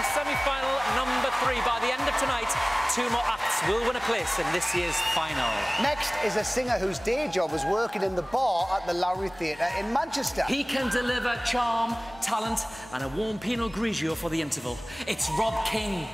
and semi-final number three. By the end of tonight, two more acts will win a place in this year's final. Next is a singer whose day job was working in the bar at the Lowry Theatre in Manchester. He can deliver charm, talent, and a warm Pinot Grigio for the interval. It's Rob King.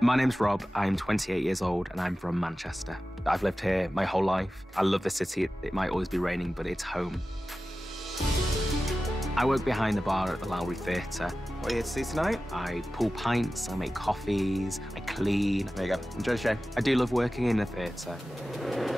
My name's Rob, I'm 28 years old and I'm from Manchester. I've lived here my whole life. I love the city. It might always be raining, but it's home. I work behind the bar at the Lowry Theatre. What are you here to see tonight? I pull pints, I make coffees, I clean. There you go. Enjoy the show. I do love working in the theatre.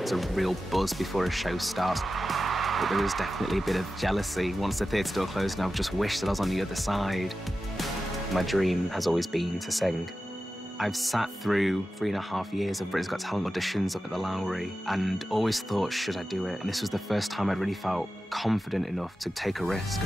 It's a real buzz before a show starts. But there is definitely a bit of jealousy. Once the theatre door closed, and I just wish that I was on the other side. My dream has always been to sing. I've sat through three and a half years of Britain's Got Talent auditions up at the Lowry and always thought, should I do it? And this was the first time I'd really felt confident enough to take a risk.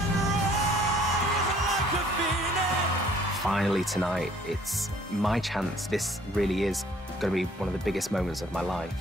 Finally tonight, it's my chance. This really is going to be one of the biggest moments of my life.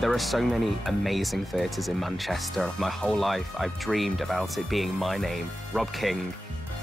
There are so many amazing theatres in Manchester. My whole life, I've dreamed about it being my name, Rob King,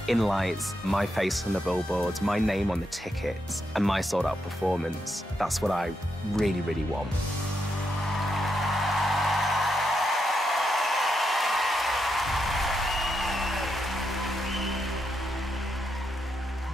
in lights, my face on the billboards, my name on the tickets, and my sold out performance. That's what I really, really want.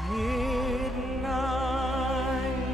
Midnight,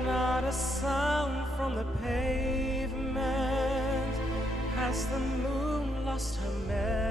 not a sound from the pavement. Has the moon lost her?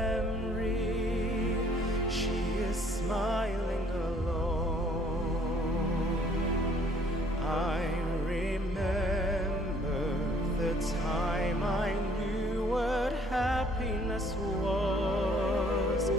Happiness was.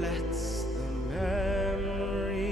Let's the memory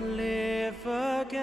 live again.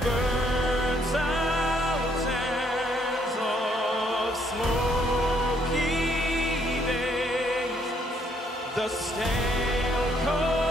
Burns out ends of smoky days. The stale cold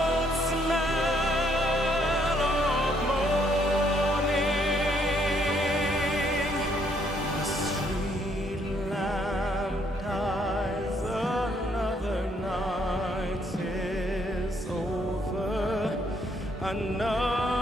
Another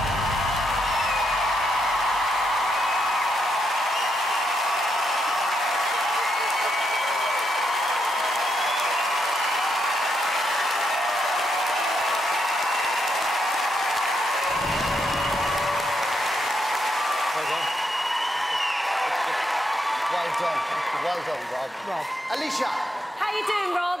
Well done, Rob. Rob. Alesha. How you doing, Rob?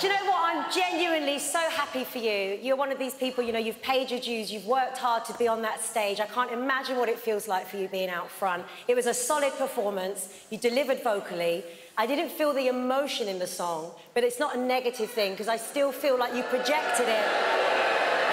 Do you know what? I'm genuinely so happy for you. You're one of these people, you know, you've paid your dues, you've worked hard to be on that stage. I can't imagine what it feels like for you being out front. It was a solid performance. You delivered vocally. I didn't feel the emotion in the song, but it's not a negative thing because I still feel like you projected it.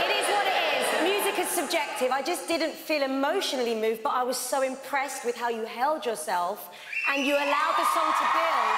It is what it is. Music is subjective. I just didn't feel emotionally moved, but I was so impressed with how you held yourself and you allowed the song to build.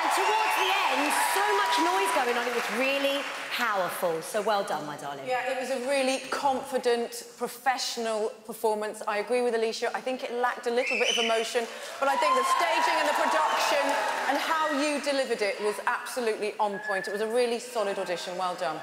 And towards the end, so much noise going on, it was really powerful. So well done, my darling. Yeah, it was a really confident, professional performance. I agree with Alesha. I think it lacked a little bit of emotion, but I think the staging and the production and how you delivered it was absolutely on point. It was a really solid audition. Well done.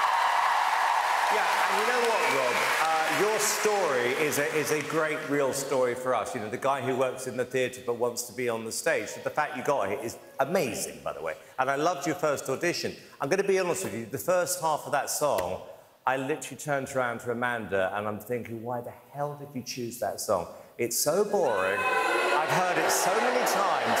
You know what, Rob? Uh, your story is a, is a great, real story for us. You know, the guy who works in the theatre but wants to be on the stage. The fact you got it is amazing, by the way. And I loved your first audition. I'm going to be honest with you, the first half of that song, I literally turned around to Amanda and I'm thinking, why the hell did you choose that song? It's so boring. I've heard it so many times.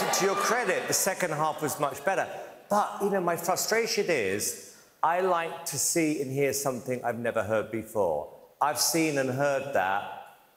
To, to your credit, the second half was much better. But, you know, my frustration is I like to see and hear something I've never heard before. I've seen and heard that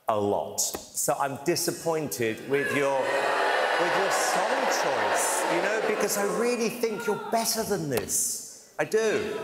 a lot. So I'm disappointed with your with your song choice, you know, because I really think you're better than this. I do.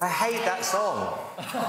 I hate that song. Well,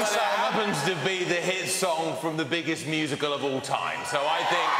it happens to be the hit song from the biggest musical of all time, so I think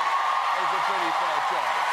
it's a pretty fair choice.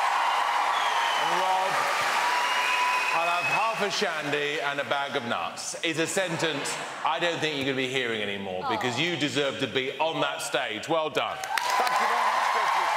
And Rob, I'll have half a shandy and a bag of nuts. Is a sentence I don't think you're going to be hearing anymore because you deserve to be on that stage. Well done. Thank you very much, judges.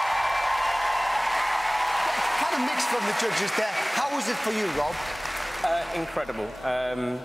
Kind of mixed from the judges there. How was it for you, Rob? Uh, incredible. Um,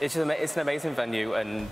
it's, just, it's an amazing venue, and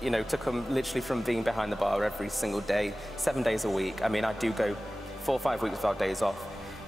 you know, to come literally from being behind the bar every single day, seven days a week. I mean, I do go four or five weeks without days off.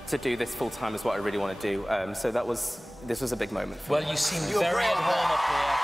To do this full time is what I really want to do. Um, so that was this was a big moment. For Well, me. you seemed You were very at home up here,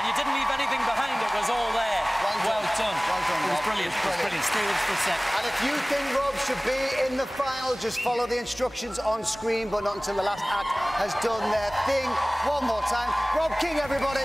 And you didn't leave anything behind, it was all there. Well done. done. Well done, It was brilliant, It it was was brilliant. Stay with us for a sec. And if you think Rob should be in the final, just follow the instructions on screen, but not until the last act has done their thing. One more time. Rob King, everybody.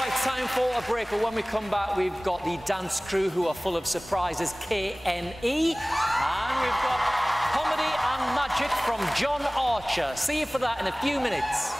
Right, time for a break, but when we come back, we've got the dance crew who are full of surprises, KNE, and we've got comedy and magic from John Archer. See you for that in a few minutes.